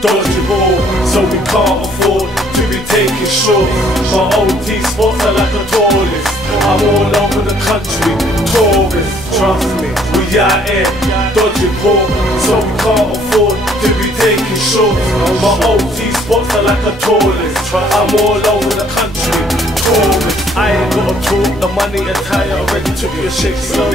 dodgy ball, so we can't afford to be taking short. My OT spots are like a tourist. I'm all over the country, tourist. Trust me, we out here, dodgy ball, so we can't afford to be taking short. My OT spots are like a tourist. I'm all over the country, tourist. I ain't gotta talk, the money attire already took your shake slow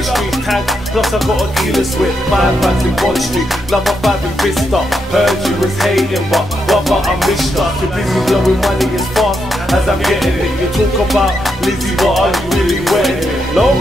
street tag. Plus I got a keyless with five bags in one street. Love a five in Vista. Heard you was hating, but brother I missed her. Too busy blowing money as fast as I'm getting it. You talk about Lizzie, but are you really wearing it? No,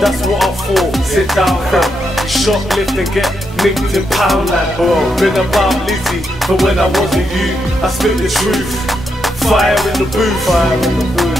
that's what I thought. Sit down, fam. Shoplift and get nicked in Poundland. Bro, oh. been about Lizzie, but when I wasn't you, I spit the truth. Fire in the booth. Fire in the booth.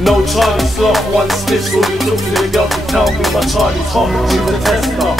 No Charlie Sloth, one stitch, all you took to the girl to tell me my Charlie's hot, she's a tester.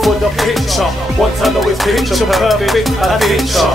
For the picture, once I know it's picture perfect, I her.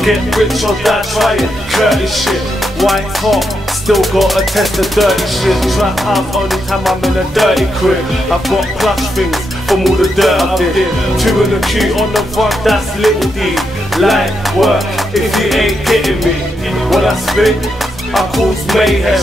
Get rich or die trying, Curtis shit, white's hot, still got a test the dirty shit. Trap house, only time I'm in a dirty crib. I've got plush things from all the dirt I did. Two in the queue on the front, that's little D. Light work, if you ain't getting me. When I spit, I cause mayhem,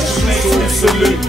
salute,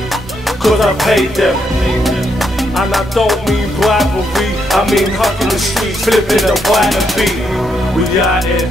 cause I paid them. And I don't mean bribery, I mean hugging the streets, flipping a white and beat. We out here,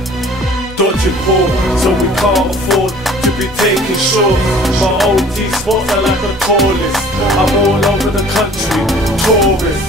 dodging poor, so we can't afford to be taking short. My OT spots are like a tourist. I'm all over the country, tourist.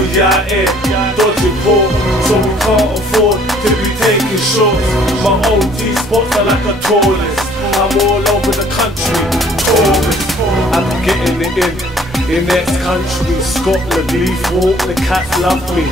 We out here, dodging poor, so we can't afford to be taking short. My OT spots are like a tourist. I'm all over the country, tourist. I'm getting it in. In next country, Scotland, Leaf Walk, the cats love me.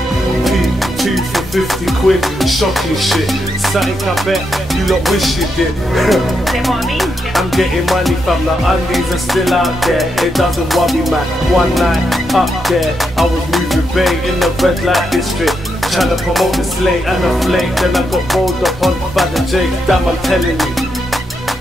P2 for 50 quid, shocking shit. Something I bet you lot wish you did. Say what I mean. I'm getting money from the undies are still out there. It doesn't worry, man. One night up there, I was moving bay in the red light district. Trying to promote the slate and the flake. Then I got rolled up on by the Jake. Damn, I'm telling you,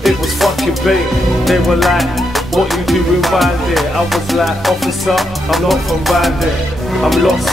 it was fucking bait. They were like, what you doing round there? I was like, officer, I'm not from round there. I'm lost.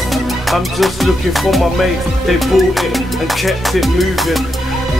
I'm just looking for my mates. They bought it and kept it moving.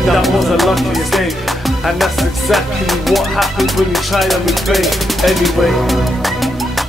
That was a lucky escape. And that's exactly what happens when you try to bait. Anyway,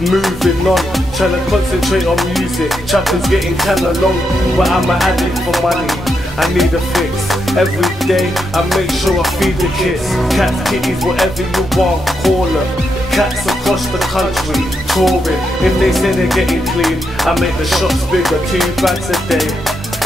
moving on, trying to concentrate on music. Trapping's getting kinda long, but I'm an addict for money. I need a fix. Every day I make sure I feed the kids. Cats, kitties, whatever you want, call them. Cats across the country, touring. If they say they're getting clean, I make the shops bigger. Two bags a day,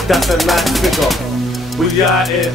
that's a nice figure. We out here,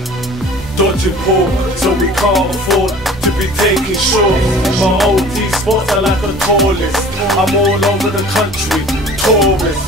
dodging pork, so we can't afford to be taking short. My OT spots are like a tourist. I'm all over the country, tourist.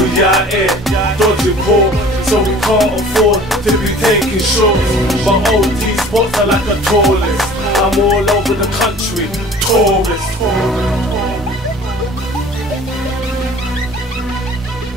We out here, dodging court, so we can't afford to be taking short. My OT spots are like a tourist. I'm all over the country, tourist.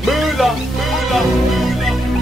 Mula, Mula, Mula.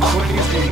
Crazy.